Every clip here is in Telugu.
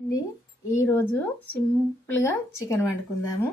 అండి. ఈరోజు సింపుల్గా చికెన్ వండుకుందాము.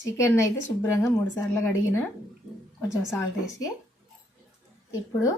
చికెన్ అయితే శుభ్రంగా మూడు సార్లు కడిగిన కొంచెం సాల్ట్ వేసి. ఇప్పుడు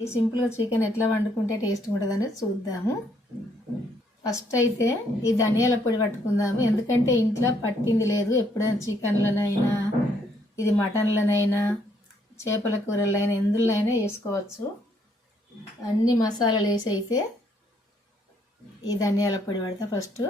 ఈ సింపుల్గా చికెన్ ఎట్లా వండుకుంటే టేస్ట్ ఉంటుందని చూద్దాము. ఫస్ట్ అయితే ఈ ధనియాల పొడి పట్టుకుందాము. ఎందుకంటే ఇంట్లో పట్టింది లేదు. ఎప్పుడైనా చికెన్లనైనా ఇది మటన్లనైనా చేపల కూరలైనా ఎందులో అయినా వేసుకోవచ్చు. అన్ని మసాలాలు వేసి అయితే ఈ ధనియాల పొడి పడితే ఫస్ట్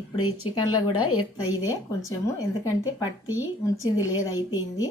ఇప్పుడు ఈ చికెన్లో కూడా ఎత్త ఇదే కొంచెము. ఎందుకంటే పట్టి ఉంచింది లేదు అయిపోయింది.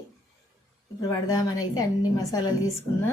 ఇప్పుడు పడదామని అయితే అన్ని మసాలాలు తీసుకున్నా.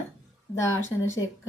దాషన చెక్క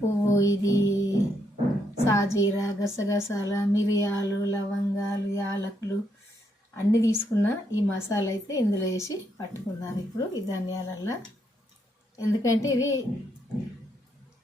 పువ్వు ఇది సాజీర గసగసాల మిరియాలు లవంగాలు యాలకులు అన్నీ తీసుకున్న ఈ మసాలా అయితే ఇందులో వేసి పట్టుకుందాం ఇప్పుడు ఈ ధనియాలల్లో. ఎందుకంటే ఇది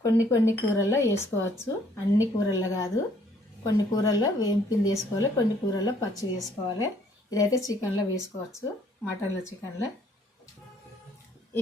కొన్ని కొన్ని కూరల్లో వేసుకోవచ్చు. అన్ని కూరల్లో కాదు. కొన్ని కూరల్లో వేంపింది వేసుకోవాలి. కొన్ని కూరల్లో పచ్చి వేసుకోవాలి. ఇదైతే చికెన్లో వేసుకోవచ్చు. మటన్లో చికెన్లో.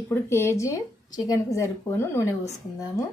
ఇప్పుడు కేజీ చికెన్కి సరిపోను నూనె పోసుకుందాము.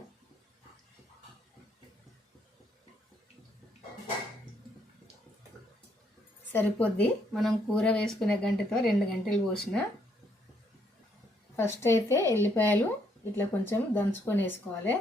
సరిపోద్ది. మనం కూర వేసుకునే గంటతో రెండు గంటలు పోసిన. ఫస్ట్ అయితే ఎల్లిపాయలు ఇట్లా కొంచెం దంచుకొని వేసుకోవాలి.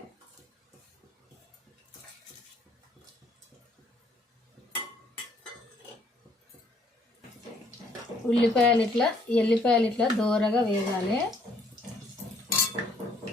ఉల్లిపాయలు ఇట్లా ఎల్లిపాయలు ఇట్లా దోరగా వేగాలి.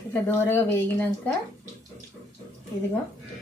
ఇట్లా దోరగా వేగినాక ఇదిగో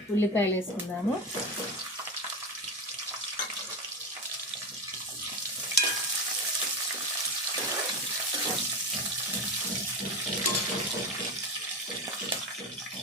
ఉల్లిపాయలు వేసుకుందాము.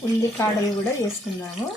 ఉల్లి కాడలు కూడా వేసుకుందాము.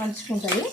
మంచుకుంటుంది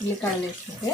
ఉల్లికాయలు వేసుకుంటే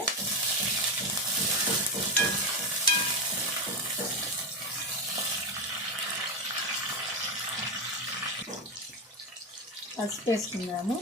పసుపు వేసుకుందాము.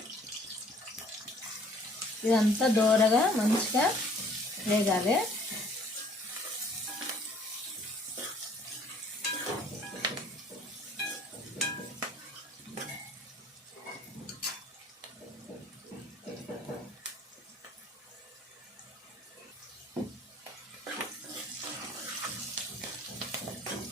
ఇదంతా దోరగా మంచిగా వేగాలి.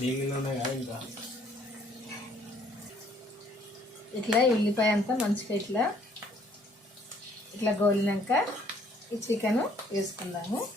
ఇంకా. ఇట్లా ఉల్లిపాయ అంతా మంచిగా ఇట్లా ఇట్లా గోలినాక ఈ చికెన్ వేసుకుందాము.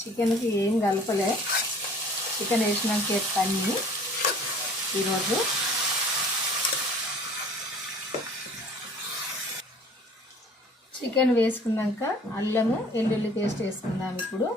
చికెన్కి ఏం కలపలే. చికెన్ వేసినాక పని ఈరోజు. చికెన్ వేసుకున్నాక అల్లము వెల్లుల్లి పేస్ట్ వేసుకుందాం ఇప్పుడు.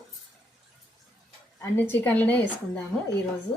అన్ని చికెన్లనే వేసుకుందాము ఈరోజు.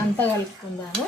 అంతా కలుపుకుందాము.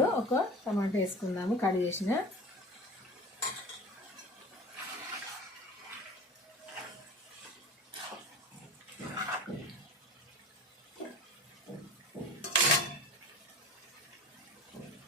ఇప్పుడు ఒక టమాటా వేసుకుందాము కడిగి వేసిన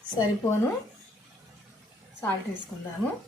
సరిపోను. సాల్ట్ వేసుకుందాము.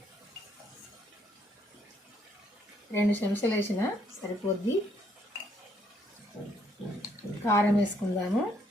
రెండు చెంచాలు వేసిన సరిపోద్ది. కారం వేసుకుందాము.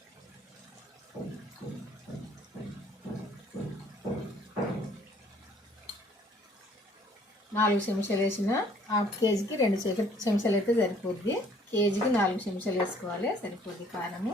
నాలుగు చెంచాలు వేసిన హాఫ్ కేజీకి రెండు చెంచాలు అయితే సరిపోద్ది. కేజీకి నాలుగు చెంచాలు వేసుకోవాలి సరిపోద్ది కారము.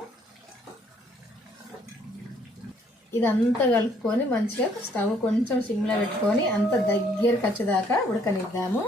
ఇదంతా కలుపుకొని మంచిగా స్టవ్ కొంచెం సిమ్లో పెట్టుకొని అంత దగ్గరికి వచ్చేదాకా ఉడకనిద్దాము.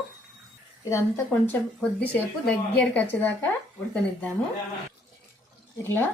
ఇదంతా కొంచెం కొద్దిసేపు దగ్గరికి వచ్చేదాకా ఉడకనిద్దాము. ఇట్లా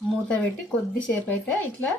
మూత పెట్టి కొద్దిసేపు అయితే ఇట్లా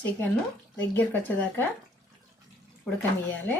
చికెన్ దగ్గరికి వచ్చేదాకా ఉడకనియాలి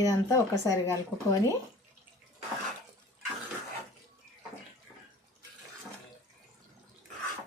ఇదంతా ఒకసారి కలుపుకొని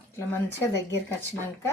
ఇట్లా మంచిగా దగ్గరికి వచ్చినాక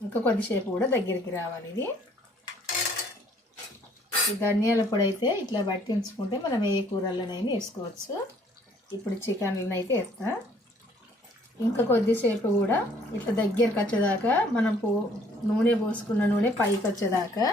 ఇంకా కొద్దిసేపు కూడా దగ్గరికి రావాలి ఇది. ఈ ధనియాల పొడి అయితే ఇట్లా పట్టించుకుంటే మనం ఏ కూరల్లోనైనా వేసుకోవచ్చు. ఇప్పుడు చికెన్లనైతే వేస్తాను ఇంకా కొద్దిసేపు కూడా ఇట్లా దగ్గరికి వచ్చేదాకా మనం పో నూనె పోసుకున్న నూనె పైకి వచ్చేదాకా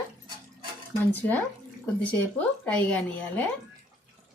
మంచిగా కొద్దిసేపు ఫ్రై కానివ్వాలి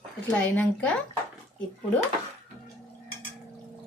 ఇట్లా అయినాక ఇప్పుడు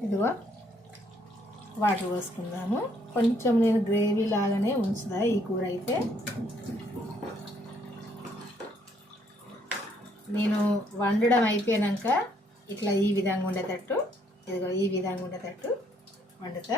ఇదిగో వాటర్ పోసుకుందాము. కొంచెం నేను గ్రేవీ లాగానే ఉంచుదా ఈ కూర అయితే? నేను వండడం అయిపోయాక ఇట్లా ఈ విధంగా ఉండేటట్టు ఇదిగో ఈ విధంగా ఉండేటట్టు వండుతా.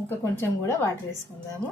ఇంకా కొంచెం కూడా వాటర్ వేసుకుందాము.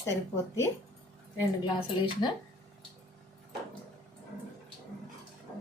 సరిపోద్ది. రెండు గ్లాసులు వేసిన.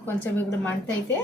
కొంచెం ఇప్పుడు మంట అయితే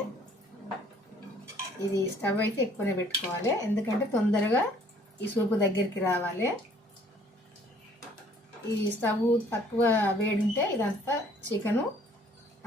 ఇది స్టవ్ అయితే ఎక్కువనే పెట్టుకోవాలి. ఎందుకంటే తొందరగా ఈ సూపు దగ్గరికి రావాలి. ఈ స్టవ్ తక్కువ వేడి ఉంటే ఇదంతా చికెను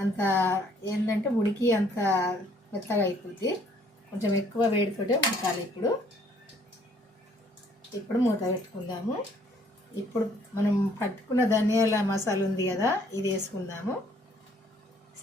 అంత ఏంటంటే ఉడికి అంత మెత్తగా అయిపోద్ది. కొంచెం ఎక్కువ వేడితోటే ఉడకాలి ఇప్పుడు. ఇప్పుడు మూత పెట్టుకుందాము. ఇప్పుడు మనం పట్టుకున్న ధనియాల మసాలా ఉంది కదా ఇది వేసుకుందాము.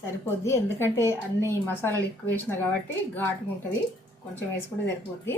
సరిపోద్ది. ఎందుకంటే అన్ని మసాలాలు ఎక్కువ వేసిన కాబట్టి ఘాటుగా ఉంటుంది. కొంచెం వేసుకుంటే సరిపోద్ది.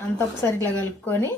అంత ఒకసారి ఇట్లా కలుపుకొని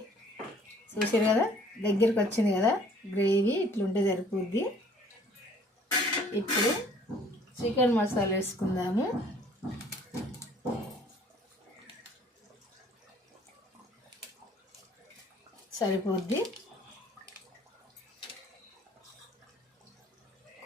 చూసారు కదా? దగ్గరికి వచ్చింది కదా గ్రేవీ ఇట్లుంటే సరిపోద్ది. ఇప్పుడు చికెన్ మసాలా వేసుకుందాము. సరిపోద్ది.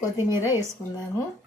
కొత్తిమీర వేసుకుందాము.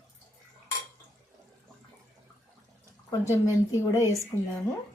కొంచెం మెంతి కూడా వేసుకుందాము.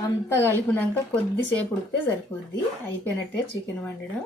అంతా కలిపినాక కొద్దిసేపు ఉడికితే సరిపోద్ది. అయిపోయినట్టే చికెన్ వండడం.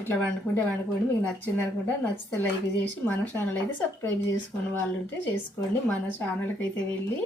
ఇట్లా వండుకుంటే వండుకోండి. మీకు నచ్చింది అనుకుంటే నచ్చితే లైక్ చేసి మన ఛానల్ అయితే సబ్స్క్రైబ్ చేసుకుని వాళ్ళు ఉంటే చేసుకోండి. మన ఛానల్కి అయితే వెళ్ళి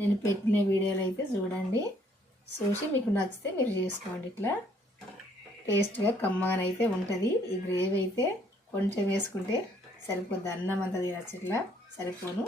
నేను పెట్టిన వీడియోలు అయితే చూడండి. చూసి మీకు నచ్చితే మీరు చేసుకోండి ఇట్లా. టేస్ట్గా కమ్మగానైతే ఉంటుంది. ఈ గ్రేవీ అయితే కొంచెం వేసుకుంటే సరిపోద్ది. అన్నం అంతా తినచ్చు ఇట్లా. సరిపోను.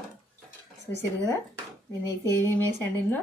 చూసారు కదా? నేనైతే ఏమేమి వేసి వండినో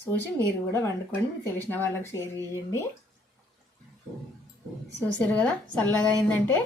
చూసి మీరు కూడా వండుకోండి మీకు తెలిసిన వాళ్ళకి షేర్ చేయండి. చూసారు కదా చల్లగా అయిందంటే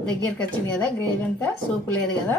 దగ్గరికి వచ్చింది కదా గ్రేవీ అంతా సూపు లేదు కదా.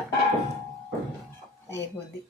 అయిపోద్ది.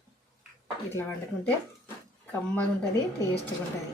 ఇట్లా వండుకుంటే కమ్మగా ఉంటుంది టేస్ట్గా ఉంటుంది